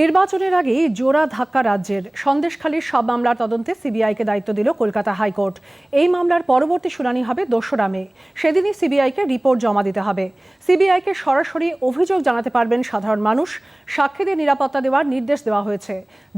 নির্বাচনের আগেই জোড়া ধাক্কা রাজ্যের সন্দেশখালীর সব মামলার তদন্তে সিবিআইকে দায়িত্ব দিল কলকাতা হাইকোর্ট। এই মামলার পরবর্তী শুনানি হবে দোসরা মে। সেদিনই সিবিআইকে রিপোর্ট জমা দিতে হবে। সিবিআইকে সরাসরি অভিযোগ জানাতে পারবেন সাধারণ মানুষ। সাক্ষীদের নিরাপত্তা দেওয়ার নির্দেশ দেওয়া হয়েছে।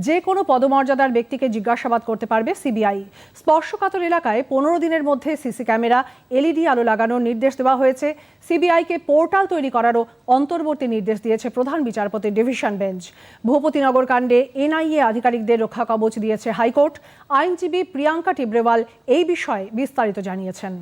যে কোনো পদমর্যাদার ব্যক্তিকে জিজ্ঞাসাবাদ করতে পারবে সিবিআই। স্পর্শকাতর এলাকায় পনেরো দিনের মধ্যে সিসি ক্যামেরা, এলইডি আলো লাগানোর নির্দেশ দেওয়া হয়েছে। সিবিআইকে পোর্টাল তৈরি করারও অন্তর্বর্তী নির্দেশ দিয়েছে প্রধান বিচারপতি ডিভিশন বেঞ্চ। ভূপতিনগর কাণ্ডে এনআইএ আধিকারিকদের রক্ষা কবচ দিয়েছে হাইকোর্ট। আইনজীবী প্রিয়াঙ্কা টিব্রেওয়াল এই বিষয়ে বিস্তারিত জানিয়েছেন।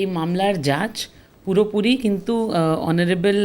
এই মামলার জাজ পুরোপুরি কিন্তু অনারেবল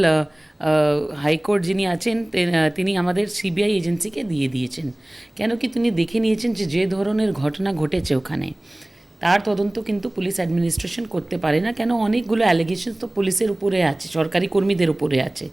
হাইকোর্ট যিনি আছেন তিনি আমাদের সিবিআই এজেন্সিকে দিয়ে দিয়েছেন। কেন কি তিনি দেখে নিয়েছেন যে যে ধরনের ঘটনা ঘটেছে ওখানে তার তদন্ত কিন্তু পুলিশ অ্যাডমিনিস্ট্রেশন করতে পারে না। কেন? অনেকগুলো অ্যালিগেশন তো পুলিশের উপরে আছে, সরকারি কর্মীদের উপরে আছে।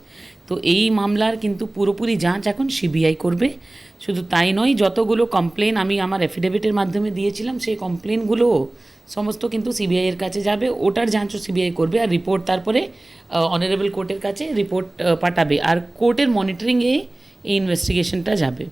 তো এই মামলার কিন্তু পুরোপুরি যাঁচ এখন সিবিআই করবে। শুধু তাই নয়, যতগুলো কমপ্লেন আমি আমার অ্যাফিডেভিটের মাধ্যমে দিয়েছিলাম, সেই কমপ্লেনগুলোও সমস্ত কিন্তু সিবিআইয়ের কাছে যাবে। ওটার যাঞ্চও সিবিআই করবে আর রিপোর্ট তারপরে অনারেবল কোর্টের কাছে রিপোর্ট পাঠাবে। আর কোর্টের মনিটরিংয়ে এই ইনভেস্টিগেশনটা যাবে।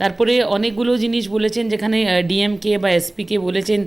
তারপরে অনেকগুলো জিনিস বলেছেন, যেখানে ডিএমকে বা এসপিকে বলেছেন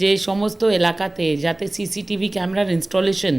যে সমস্ত এলাকাতে যাতে সিসিটিভি ক্যামেরার ইনস্টলেশন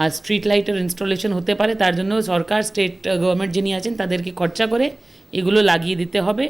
আর স্ট্রিট লাইটের ইনস্টলেশন হতে পারে, তার জন্য সরকার স্টেট গভর্নমেন্ট যিনি আছেন তাদেরকে খরচা করে এগুলো লাগিয়ে দিতে হবে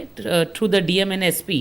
through the DM and SP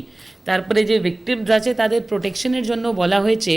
তারপরে যে ভিকটিমস আছে, তাদের প্রোটেকশনের জন্য বলা হয়েছে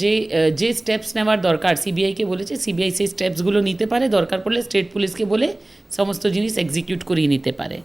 যে যে স্টেপস নেওয়ার দরকার সিবিআইকে বলেছে সিবিআই সেই স্টেপসগুলো নিতে পারে, দরকার পড়লে স্টেট পুলিশকে বলে সমস্ত জিনিস এক্সিকিউট করিয়ে নিতে পারে।